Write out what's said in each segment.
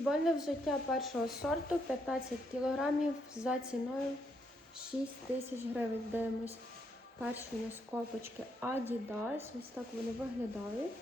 Футбольне взуття першого сорту 15 кілограмів за ціною 6 тисяч гривень. Дивимось. Перші у нас копочки Adidas. Ось так вони виглядають.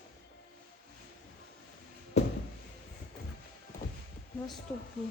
Наступні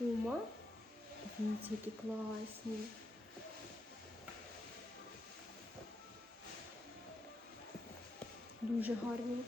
Puma. Дивіться, які класні. Дуже гарні.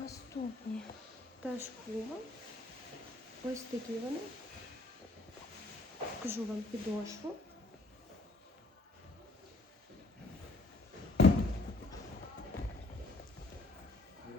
Наступні теж Puma. Ось такі вони. Покажу вам підошву.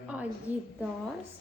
Adidas.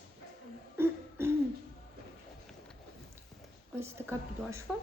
Ось така підошва.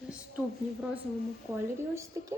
Наступні в розовому кольорі ось такі.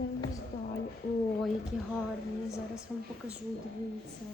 Дивимось далі. О, які гарні. Зараз вам покажу, дивіться.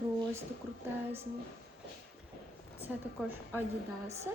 Просто крутезні. Це також Adidas.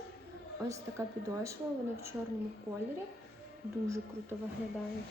Ось така підошва, вони в чорному кольорі. Дуже круто виглядають.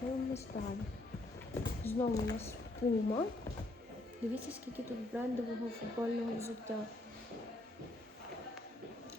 Дивимось далі. Знову у нас Puma. Дивіться, скільки тут брендового футбольного взуття.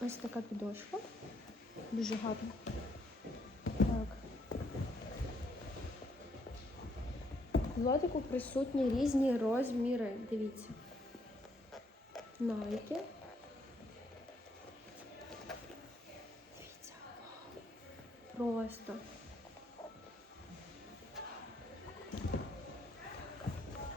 Ось така підошва. Дуже гарна. Так. В лотику присутні різні розміри. Дивіться. Найки. Дивіться. Просто.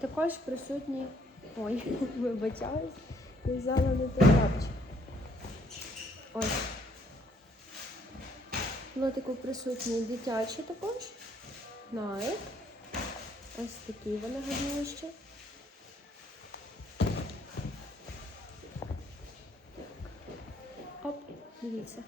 Також присутні. Ой, вибачаюсь, взяла не той тапчик. Ось. В лотику присутні дитячі також. Nike. Ось такі вони гарнющі. Оп, дивіться.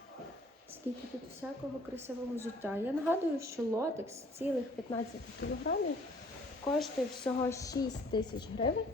Скільки тут всякого красивого взуття. Я нагадую, що лотекс цілих 15 кілограмів коштує всього 6 тисяч гривень.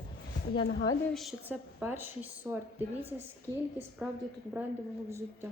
Я нагадую, що це перший сорт. Дивіться, скільки справді тут брендового взуття.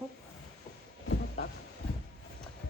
Оп. Отак.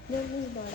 Дивимось далі.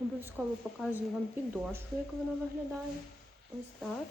Обов'язково показую вам підошву, як вона виглядає. Ось так.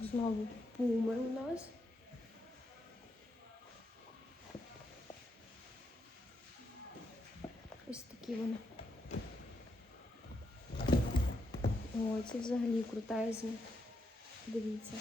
Знову пуми у нас. Ось такі вони. О, ці взагалі крутезні. Дивіться.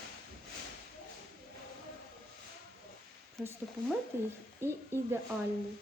Просто помити їх і ідеальний.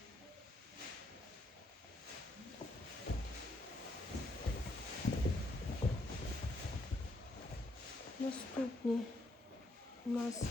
Наступні у нас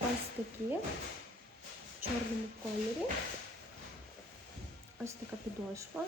ось такі в чорному кольорі. Ось така підошва.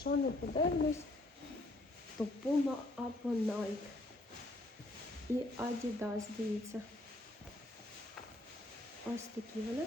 Що не подивимось, то Puma або Nike. І Adidas, дивіться. Ось такі вони.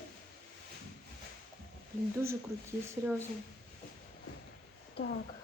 Дуже круті, серйозно. Так.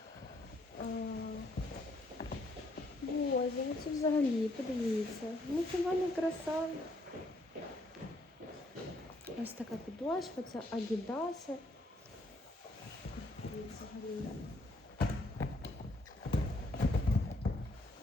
Боже, ну це взагалі, подивіться. Ну хіба не краса. Ось така підошва, це Adidas.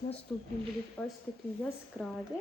Наступні будуть ось такі яскраві.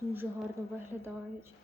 Дуже гарно виглядають.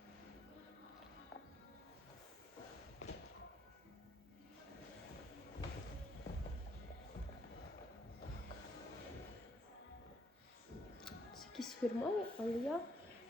Це якісь фірмові, але я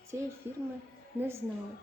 цієї фірми не знаю.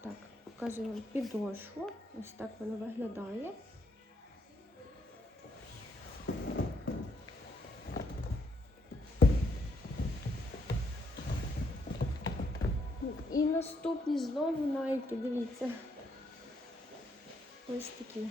Так, показую вам підошву. Ось так вона виглядає. І наступні знову найки, дивіться. Ось такі.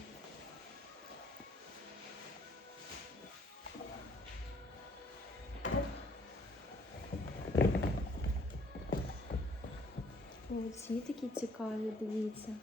Оці такі цікаві, дивіться.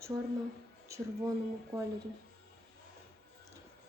Чорно-червоному кольорі.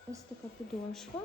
Ось така підошва.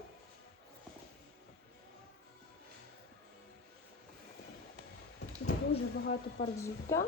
Тут дуже багато пар взуття.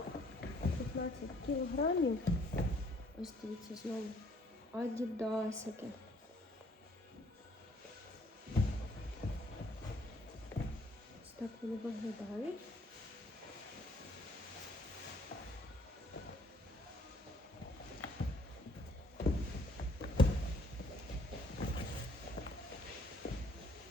15 кілограмів. Ось дивіться знову. Адідасики. Ось так вони виглядають.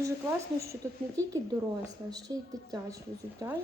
Дуже класно, що тут не тільки доросле, а ще й дитяче взуття.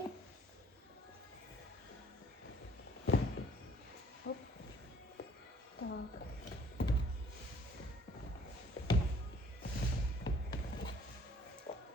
Так.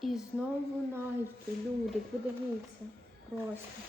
І знову найти, люди, подивіться. Просто.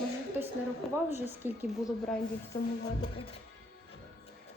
Може хтось не рахував вже, скільки було брендів лотику?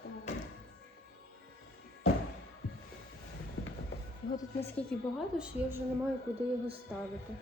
Так. Його тут наскільки багато, що я вже не маю куди його ставити.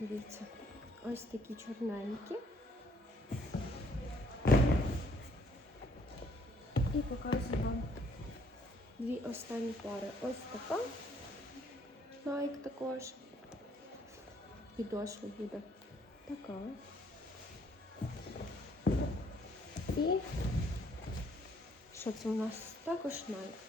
Дивіться, ось такі чорненькі. І показую вам дві останні пари. Ось така. Nike також. Підошва буде така. І що це у нас? Також Nike.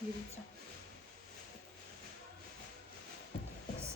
Дивіться.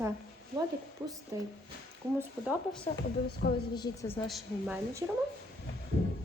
Все, лотик пустий. Кому сподобався, обов'язково зв'яжіться з нашими менеджерами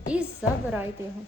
і забирайте його.